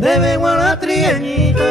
Debe guaratrieñito,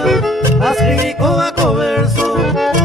aspirico a coberso,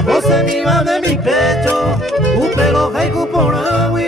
José miva de mi pecho, upelo hay cuporawi,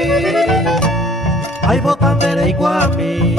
hay botambere y guami,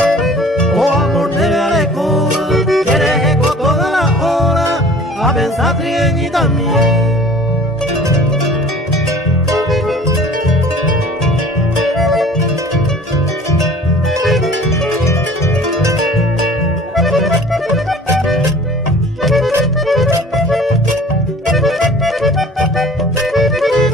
o oh, amor debe arecoa, quieres eco toda la hora, a pensar trieñita mía.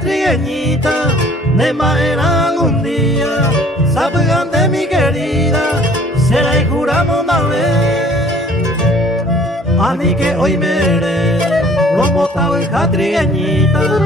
Trigueñita, de era algún día, salgan de mi querida, será y juramos una vez. A mí que hoy me como estaba hija trigueñita,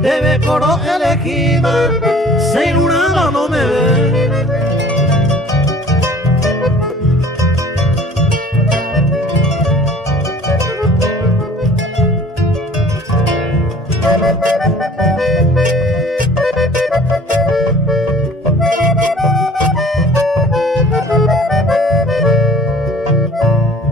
debe coro elegida, sin una no me ve.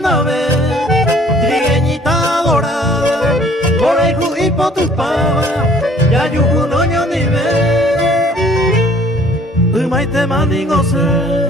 Nave, trigueñita dorada, por ahí hipo tu pava, ya yuju noño ni ve. Umaite mandingo se